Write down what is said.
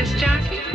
disc jockey?